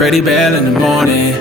Freddie Bell in the morning,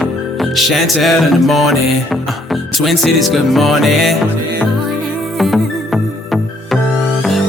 Chantel in the morning, uh, Twin Cities, good morning.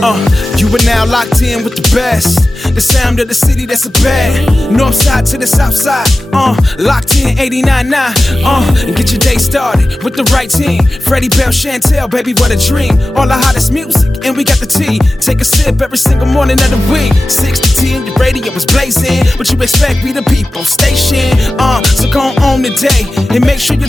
Uh, you are now locked in with the best. The sound of the city that's a bad. North side to the south side. Uh, locked in 89.9. Uh, and get your day started with the right team. Freddie Bell, Chantel, baby, what a dream. All the hottest music, and we got the tea. Take a sip every single morning of the week. 6 to 10, your radio was blazing. What you expect, be the people station. Uh, so go on today and make sure you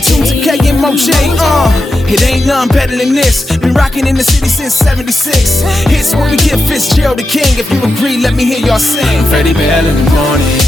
tune to KMOJ. Uh, it ain't none better than this. Been rocking in the city since 76. Hits when we get Fitzgerald the king. If you agree, let me hear y'all sing. Freddie Bell in the morning,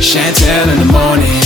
Chantel in the morning.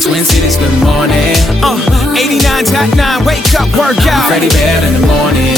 Twin Cities, good morning. Uh, 89.9, wake up, workout. Freddie Bell in the morning,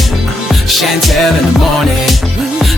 Chantel in the morning.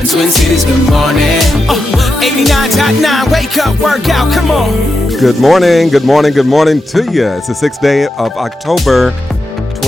Twin Cities, good morning. Uh, 89.9, wake up, workout, come on. Good morning, good morning, good morning to you. It's the sixth day of October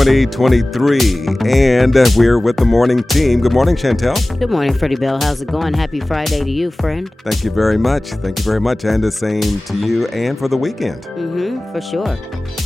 2023, and we're with the morning team. Good morning, Chantel. Good morning, Freddie Bell. How's it going? Happy Friday to you, friend. Thank you very much. Thank you very much, and the same to you and for the weekend. Mm-hmm, for sure.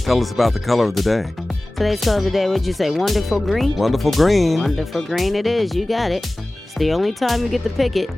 Tell us about the color of the day. Today's color of the day, would you say? Wonderful green? Wonderful green. Wonderful green it is. You got it. The only time you get to pick it.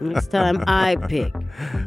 Next time I pick.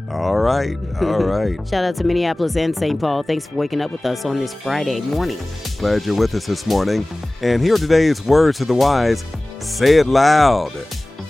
All right, all right. Shout out to Minneapolis and St. Paul. Thanks for waking up with us on this Friday morning. Glad you're with us this morning. And here are today's words to the wise. Say it loud.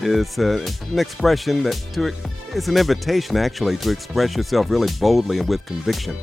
It's uh, an expression that to it's an invitation actually to express yourself really boldly and with conviction.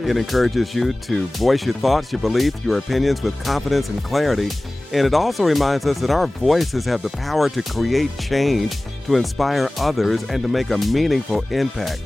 It encourages you to voice your thoughts, your beliefs, your opinions with confidence and clarity. And it also reminds us that our voices have the power to create change, to inspire others, and to make a meaningful impact.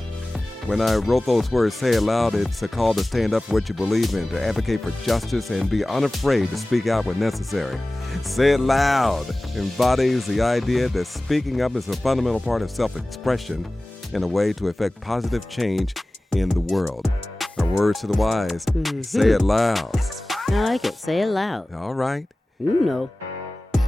When I wrote those words, say it loud, it's a call to stand up for what you believe in, to advocate for justice, and be unafraid to speak out when necessary. Say it loud embodies the idea that speaking up is a fundamental part of self expression and a way to effect positive change in the world. Our words to the wise say mm-hmm. it loud. I like it. Say it loud. All right. You know.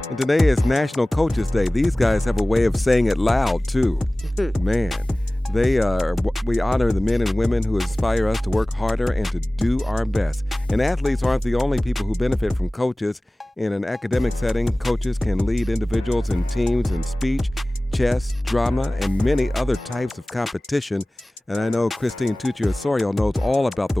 And today is National Coaches Day. These guys have a way of saying it loud, too. Man, they uh, are, we honor the men and women who inspire us to work harder and to do our best. And athletes aren't the only people who benefit from coaches. In an academic setting, coaches can lead individuals and teams in speech, chess, drama, and many other types of competition. And I know Christine Tucci Osorio knows all about the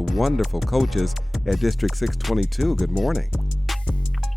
wonderful coaches at District 622. Good morning.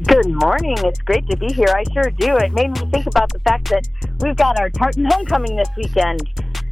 Good morning. It's great to be here. I sure do. It made me think about the fact that we've got our Tartan homecoming this weekend.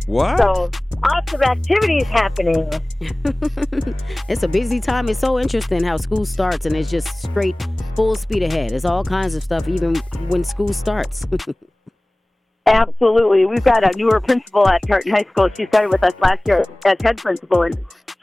What? So lots of activities happening. It's a busy time. It's so interesting how school starts and it's just straight full speed ahead. It's all kinds of stuff even when school starts. Absolutely. We've got a newer principal at Tartan High School. She started with us last year as head principal, and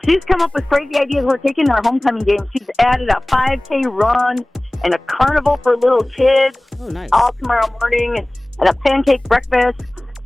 she's come up with crazy ideas. We're taking our homecoming game. She's added a 5K run and a carnival for little kids oh, nice. all tomorrow morning, and a pancake breakfast,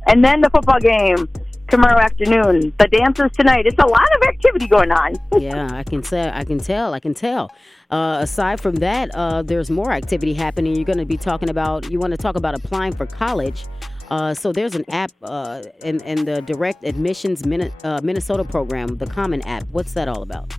and then the football game tomorrow afternoon. The dances tonight. It's a lot of activity going on. yeah, I can say, I can tell, I can tell. Uh, aside from that, uh, there's more activity happening. You're going to be talking about. You want to talk about applying for college. Uh, so there's an app uh, in, in the Direct Admissions Min- uh, Minnesota program, the Common App. What's that all about?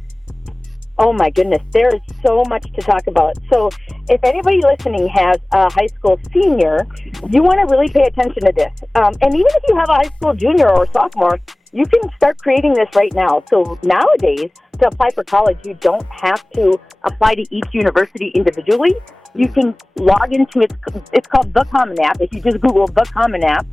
Oh my goodness, there is so much to talk about. So, if anybody listening has a high school senior, you want to really pay attention to this. Um, and even if you have a high school junior or sophomore, you can start creating this right now. So, nowadays, to apply for college, you don't have to apply to each university individually. You can log into it. It's called the Common App. If you just Google the Common App,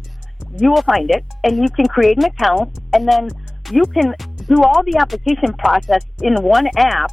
you will find it, and you can create an account, and then you can do all the application process in one app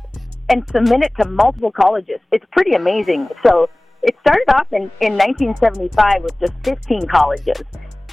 and submit it to multiple colleges. It's pretty amazing. So it started off in, in 1975 with just 15 colleges.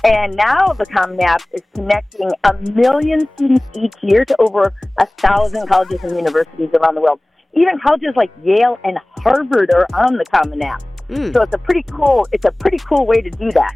And now the Common App is connecting a million students each year to over a thousand colleges and universities around the world. Even colleges like Yale and Harvard are on the Common App. Mm. So it's a pretty cool. It's a pretty cool way to do that.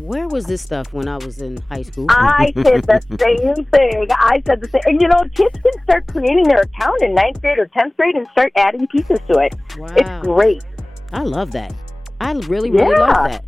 Where was this stuff when I was in high school? I said the same thing. I said the same. And you know, kids can start creating their account in ninth grade or tenth grade and start adding pieces to it. Wow. It's great. I love that. I really, really love that.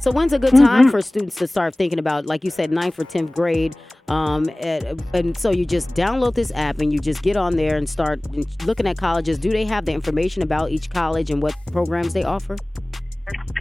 So when's a good time for students to start thinking about, like you said, ninth or tenth grade? Um, and, and so you just download this app and you just get on there and start looking at colleges. Do they have the information about each college and what programs they offer?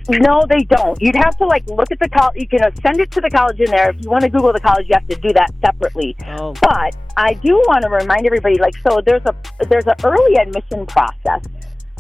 No, they don't. You'd have to like look at the college. You can send it to the college in there. If you want to Google the college, you have to do that separately. Oh. But I do want to remind everybody, like, so there's a there's an early admission process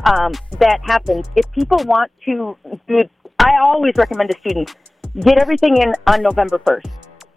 um, that happens if people want to do. I always recommend to students get everything in on November first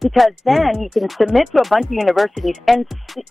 because then you can submit to a bunch of universities and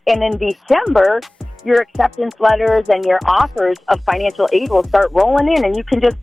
and in December your acceptance letters and your offers of financial aid will start rolling in and you can just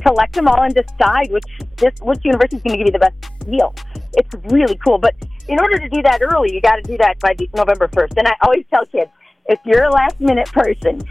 collect them all and decide which this which university is going to give you the best deal. It's really cool, but in order to do that early, you got to do that by November first. And I always tell kids, if you're a last minute person,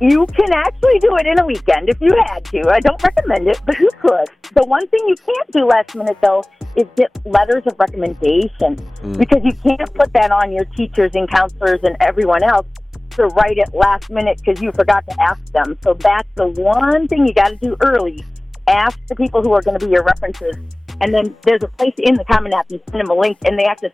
you can actually do it in a weekend if you had to. I don't recommend it, but you could. The one thing you can't do last minute though is get letters of recommendation mm. because you can't put that on your teachers and counselors and everyone else to write it last minute because you forgot to ask them. So that's the one thing you got to do early. Ask the people who are going to be your references. And then there's a place in the Common App, you send them a link, and they have to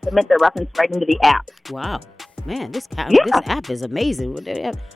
submit their reference right into the app. Wow, man, this ca- Yeah. this app is amazing. We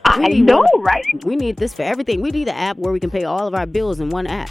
I need know, one- right? We need this for everything. We need an app where we can pay all of our bills in one app.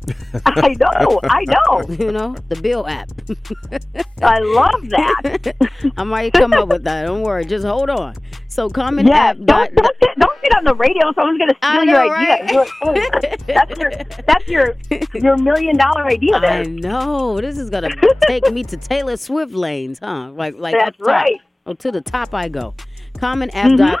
I know, I know. You know, the bill app. I love that. I might come up with that. Don't worry. Just hold on. So common Yeah, app. dot- don't, don't, get, don't on the radio. Someone's going to steal know, your idea. right? That's your that's your your million dollar idea I know. This is gonna take me to Taylor Swift lanes, huh? Like like That's right. Oh, to the top I go. Commonapp.org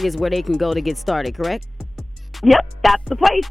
mm-hmm. is where they can go to get started, correct? Yep, that's the place.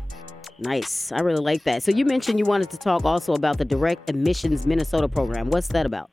Nice. I really like that. So you mentioned you wanted to talk also about the Direct Admissions Minnesota program. What's that about?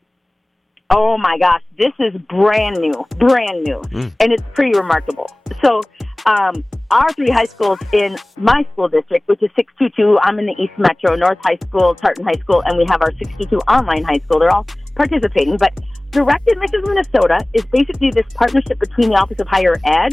Oh my gosh, this is brand new, brand new, and it's pretty remarkable. So, um, our three high schools in my school district, which is 622, I'm in the East Metro, North High School, Tartan High School, and we have our 622 online high school. They're all participating, but Direct Admissions Minnesota is basically this partnership between the Office of Higher Ed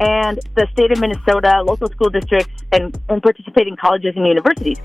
and the state of Minnesota, local school districts, and, and participating colleges and universities.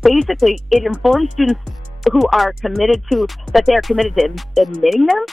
Basically, it informs students who are committed to that they are committed to admitting them.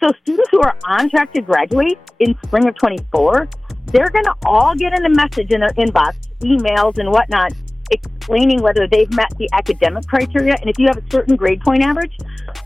So students who are on track to graduate in spring of 24, they're going to all get in a message in their inbox, emails and whatnot, explaining whether they've met the academic criteria. And if you have a certain grade point average,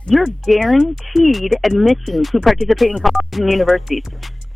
you're guaranteed admission to participating colleges and universities.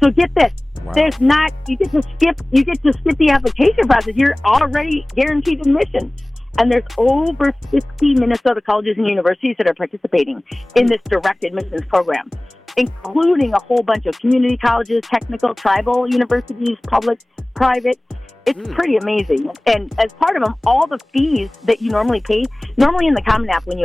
So get this. Wow. There's not you get to skip you get to skip the application process. You're already guaranteed admission. And there's over 50 Minnesota colleges and universities that are participating in this direct admissions program, including a whole bunch of community colleges, technical, tribal universities, public, private. It's hmm. pretty amazing. And as part of them, all the fees that you normally pay, normally in the Common App, when you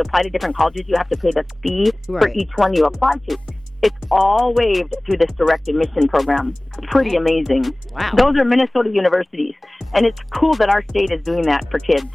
apply to different colleges, you have to pay the fee for each one you apply to. It's all waived through this direct admission program. Pretty amazing. Wow. Those are Minnesota universities. And it's cool that our state is doing that for kids.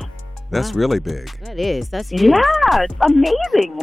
That's really big. That is. That's huge. Yeah, it's amazing.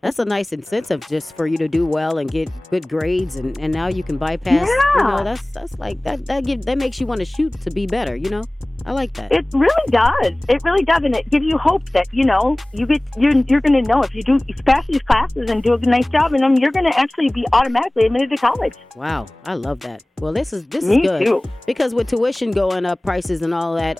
That's a nice incentive just for you to do well and get good grades and, and now you can bypass you Yeah. know, that's that's like that that give that makes you want to shoot to be better, you know? I like that. It really does. It really does, and it gives you hope that you know you get you're you're going to know if you do you pass these classes and do a nice job in them, you're going to actually be automatically admitted to college. Wow, I love that. Well, this is this Me is good too. because with tuition going up, prices and all that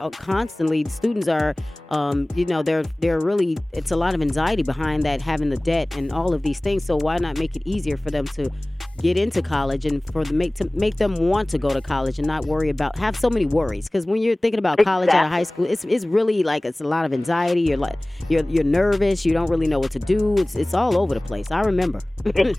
uh, constantly, students are, um, you know, they're they're really it's a lot of anxiety behind that having the debt and all of these things. So why not make it easier for them to get into college and for the make to make them want to go to college and not worry about have so many worries because when you're thinking about college out of high school, it's it's really like it's a lot of anxiety. You're like you're you're nervous. You don't really know what to do. It's it's all over the place. I remember. It's,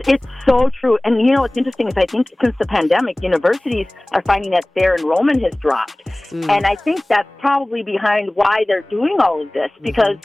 it's so true. And you know what's interesting is I think since the pandemic, universities are finding that their enrollment has dropped. Mm. And I think that's probably behind why they're doing all of this mm-hmm. because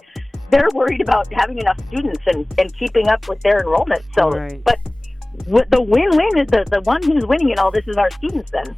they're worried about having enough students and, and keeping up with their enrollment. So, Right. but w- the win-win is the, the one who's winning in all this is our students then.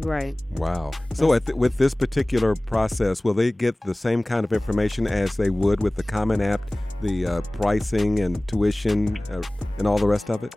right. Wow. So at th- with this particular process, will they get the same kind of information as they would with the Common App, the uh, pricing and tuition uh, and all the rest of it?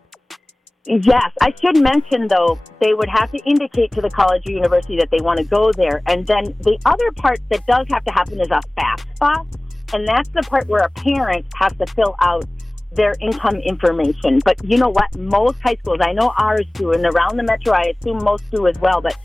Yes, I should mention though, they would have to indicate to the college or university that they want to go there. And then the other part that does have to happen is a FAFSA. And that's the part where a parent has to fill out their income information. But you know what? Most high schools, I know ours do, and around the metro, I assume most do as well. But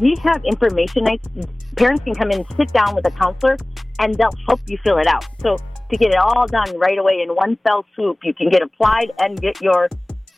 we have information nights. Parents can come in, sit down with a counselor, and they'll help you fill it out. So to get it all done right away in one fell swoop, you can get applied and get your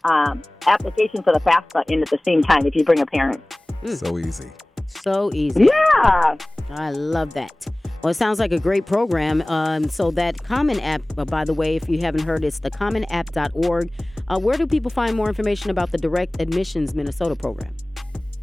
um, application for the FAFSA in at the same time if you bring a parent. So easy. So easy. Yeah. I love that. Well, it sounds like a great program. Um, so that Common App, uh, by the way, if you haven't heard, it's the thecommonapp.org. Uh, where do people find more information about the Direct Admissions Minnesota program?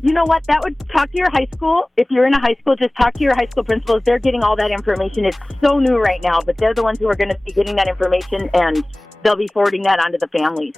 You know what? That would talk to your high school. If you're in a high school, just talk to your high school principals. They're getting all that information. It's so new right now, but they're the ones who are going to be getting that information and they'll be forwarding that onto the families.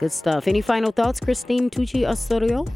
Good stuff. Any final thoughts, Christine Tucci Osorio?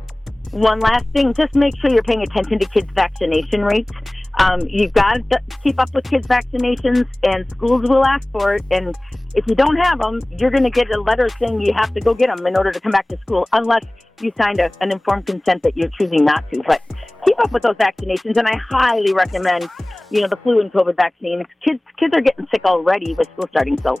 One last thing, just make sure you're paying attention to kids' vaccination rates. Um, you've got to keep up with kids' vaccinations, and schools will ask for it. And if you don't have them, you're going to get a letter saying you have to go get them in order to come back to school, unless you signed a, an informed consent that you're choosing not to. But keep up with those vaccinations, and I highly recommend, you know, the flu and COVID vaccines. Kids, kids are getting sick already with school starting, so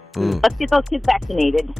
let's get those kids vaccinated.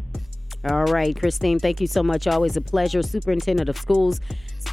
All right, Christine, thank you so much. Always a pleasure. Superintendent of Schools,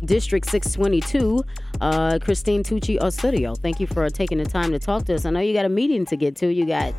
District 622, uh, Christine Tucci Osorio. Thank you for taking the time to talk to us. I know you got a meeting to get to. You got,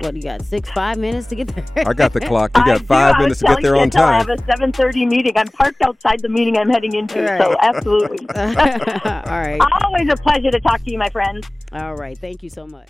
what, you got six, five minutes to get there? I got the clock. You got do. five I minutes to get there on time I time. have a 7:30 meeting. I'm parked outside the meeting I'm heading into, so absolutely. All right. Always a pleasure to talk to you, my friends. All right. Thank you so much.